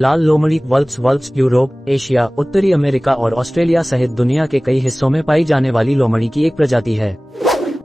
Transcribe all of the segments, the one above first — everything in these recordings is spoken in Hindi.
लाल लोमड़ी वल्प्स वल्प्स यूरोप, एशिया, उत्तरी अमेरिका और ऑस्ट्रेलिया सहित दुनिया के कई हिस्सों में पाई जाने वाली लोमड़ी की एक प्रजाति है।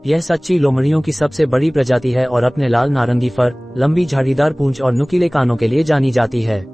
यह सच्ची लोमड़ियों की सबसे बड़ी प्रजाति है और अपने लाल नारंगी फर, लंबी झाड़ीदार पूंछ और नुकीले कानों के लिए जानी जाती है।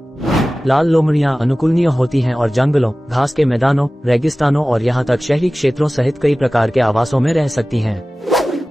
लाल लोमड़ियाँ अनुकूलनीय होती हैं और जंगलों, घास के मैदानों, रेगिस्तानों और यहाँ तक शहरी क्षेत्रों सहित कई प्रकार के आवासों में रह सकती हैं।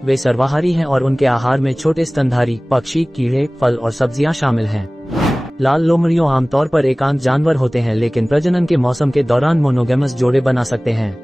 वे सर्वाहारी हैं और उनके आहार में छोटे स्तनधारी, पक्षी, कीड़े, फल और सब्ज़ियाँ शामिल हैं। लाल लोमड़ियों आमतौर पर एकांत जानवर होते हैं, लेकिन प्रजनन के मौसम के दौरान मोनोगेमस जोड़े बना सकते हैं।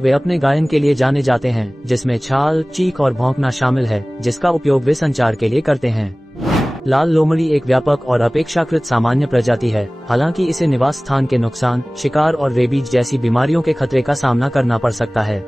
वे अपने गायन के लिए जाने जाते हैं, जिसमें छाल, चीख और भौंकना शामिल है, जिसका उपयोग वे संचार के लिए करते हैं। लाल लोमड़ी एक व्यापक और अपेक्षाकृत सामान्य प्रजाति है, हालाँकि इसे निवास स्थान के नुकसान, शिकार और रेबीज जैसी बीमारियों के खतरे का सामना करना पड़ सकता है।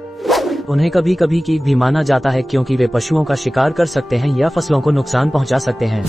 उन्हें कभी कभी कीट भी माना जाता है, क्योंकि वे पशुओं का शिकार कर सकते हैं या फ़सलों को नुकसान पहुँचा सकते हैं।